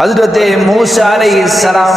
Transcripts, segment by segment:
হজরতে মুসা সালাম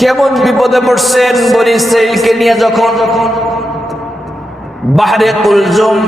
কেমন বিপদে পড়ছেন বনি ইসরাইলকে নিয়ে যখন? বাহরে কুলজুম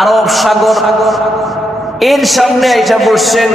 আরব সাগর, এর সামনে পড়ছেন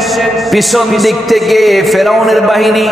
থেকে ফেরাউনের বাহিনী।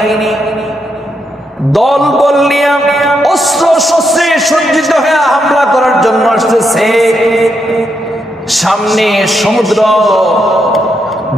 দল সজ্জিত হয়ে হামলা করার জন্য আসতেছে। সামনে সমুদ্র,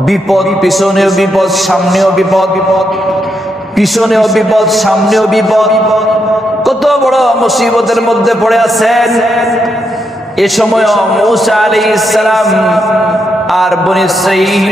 বিপদ, পিছনেও বিপদ, সামনেও বিপদ বিপদ পিছনেও বিপদ, সামনেও বিপদ। কত বড় মুসিবতের মধ্যে পড়ে আছেন। এ সময় মৌসা আলী ইসলাম আর বনিসাইল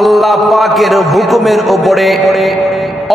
আল্লাহ পাকের হুকুমের উপরে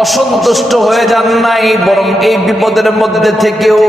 অসন্তুষ্ট হয়ে যান নাই, বরং এই বিপদের মধ্যে থেকেও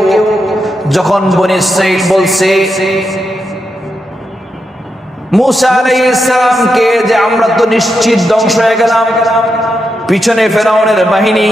যখন বনিসাইল বলছে মুসা যে আমরা তো নিশ্চিত ধ্বংস হয়ে গেলাম? পিছনে ফেরাউনের বাহিনী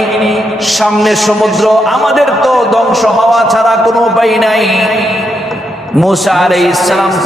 সমুদ্র, আমাদের তো ধ্বংস হওয়া ছাড়া কোনো উপায় নাই।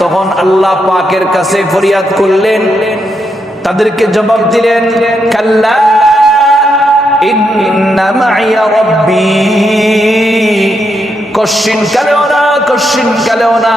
তখন আল্লাহ পাকের কাছে ফরিয়াদ করলেন, তাদেরকে জবাব দিলেন কশিন কালেও না কশিন কালেও না।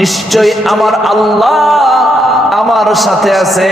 নিশ্চয় আমার আল্লাহ আমার সাথে আছে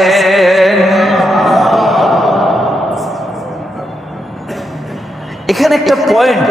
এখানে একটা পয়েন্ট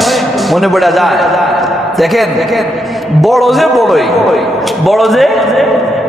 মনে পড়া যায়। দেখেন, বড় যে বড়ই, বড় যে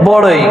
বড়ই।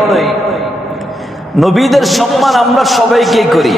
নবীদের সম্মান আমরা সবাইকে করি,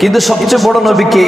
কিন্তু সবচেয়ে বড় নবী কে?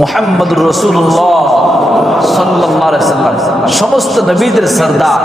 মোহাম্মদ রসুল্লাহ সাল্লাম, সমস্ত নবীদের সর্দার।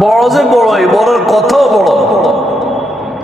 বড় যে বড়ই বড়র কত বড়।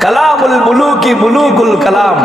কালামুল মুলুকি মুলুকুল কালাম।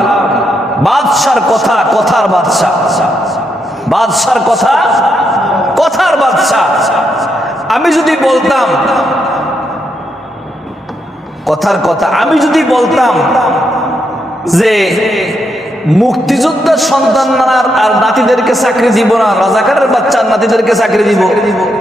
বাদশার কথা, কথার বাদশাহ। বাদশার কথা, কথার বাদশাহ। আমি যদি বলতাম, কথার কথা, আমি যদি বলতাম যে মুক্তিযোদ্ধার সন্তান আর নাতিদেরকে চাকরি দিব না, রাজাকারের বাচ্চার নাতিদেরকে চাকরি দিব।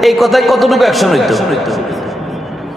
এই কথায় কতটুকু অ্যাকশন হইতো?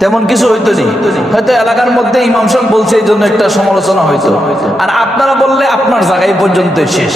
তেমন কিছু হইতো নি হয়তো এলাকার মধ্যে ইমাম সাহেব বলছে এই জন্য একটা সমালোচনা হইতো। আর আপনারা বললে আপনার জায়গায় পর্যন্ত শেষ।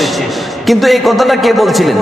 কিন্তু এই কথাটা কে বলছিলেন?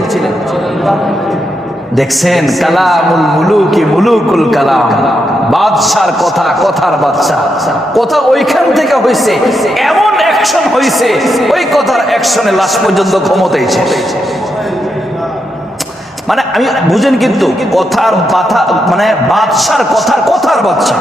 দেখছেন? কালামুল মুলুকি মুলুকুল কালাম। বাদশার কথা, কথার বাদশা। কথা ওইখান থেকে হয়েছে এমন অ্যাকশন হয়েছে ওই কথার অ্যাকশনে লাশ পর্যন্ত ক্ষমতাইছে মানে আমি, বুঝেন কিন্তু, কথার বাথা মানে বাদশার কথার কথার বাদশা।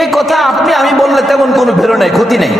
এই কথা আপনি, আমি বললে তেমন কোনো ভেরো নাই, ক্ষতি নেই।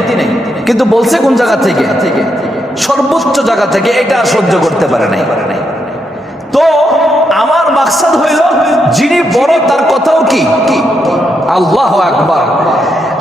কিন্তু বলছে কোন জায়গা থেকে? সর্বোচ্চ জায়গা থেকে, এটা সহ্য করতে পারে নাই। তো আমার মাকসাদ হইল, যিনি বড়, তার কথাও কি? আল্লাহ আকবার।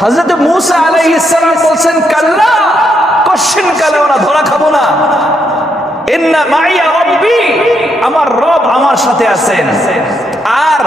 হযরত মুসা আলাইহিস সালাম বলছেন, কাল্লা কশিন কালে ওরা ধরা খাব না। ইন্না মাইয়া রব্বি, আমার রব আমার সাথে আছেন। আর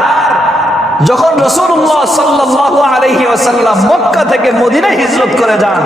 যখন রসুল্লাহ সাল্লাল্লাহু আলাইহি ওয়াসাল্লাম মক্কা থেকে মদিনায় হিজরত করে যান,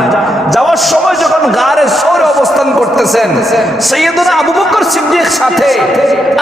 যাওয়ার সময় যখন গারে সৌরে অবস্থান করতেছেন, সৈয়দনা আবু বকর সিদ্দিক সাথে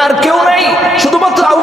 আর কেউ নাই, শুধুমাত্র আবু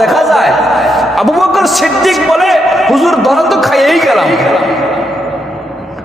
দেখা যায়। আবু বকর সিদ্দিক বলে, হুজুর দরা তো খাইয়েই গেলাম।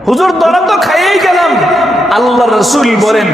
হুজুর দরা তো খাইয়েই গেলাম। আল্লাহ রসুল বলেন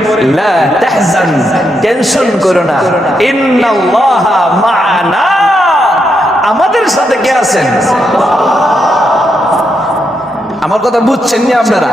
টেনশন করো না। আমাদের সাথে কে আছেন? আমার কথা বুঝছেন নি আপনারা?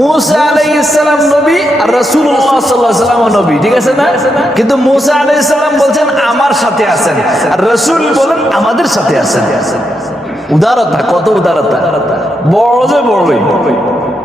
মুসা আলাইহিস সালাম নবী আর রাসূলুল্লাহ সাল্লাল্লাহু নবী, ঠিক আছে না? কিন্তু মুসা আলাইহিস সালাম বলছেন আমার সাথে আছেন, আর রসুল বলেন আমাদের সাথে আছেন। উদারতা, কত উদারতা? বড় যে বড়ই।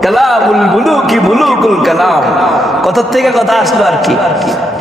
কালামুল মুলুকি মুলুকুল কালাম। কথা থেকে কথা আসলো আর কি।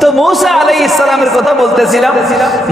তো মুসা আলাইহিস সালামের কথা বলতেছিলাম।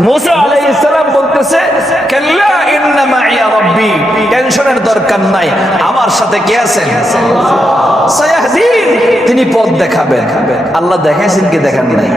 মুসা আলাইহিস সালাম বলতেছে টেনশনের দরকার নাই, আমার সাথে কে আছেন? তিনি পথ দেখাবেন। আল্লাহ দেখাইছেন কি দেখান নাই।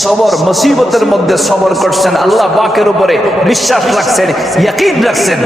সবর, মুসিবতের মধ্যে সবর করছেন। আল্লাহ পাকের উপরে বিশ্বাস রাখছেন, ইয়াকিন রাখছেন।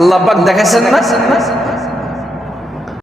আল্লাহ পাক দেখাইছেন না?